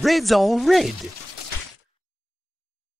Red's all red.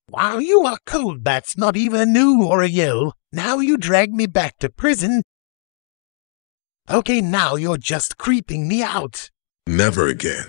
Wow, you are cold, Bats, not even a new or a yell. Now you drag me back to prison. Okay, now you're just creeping me out. Never again.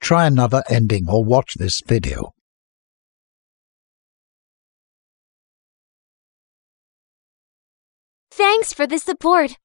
Try another ending or watch this video. Thanks for the support.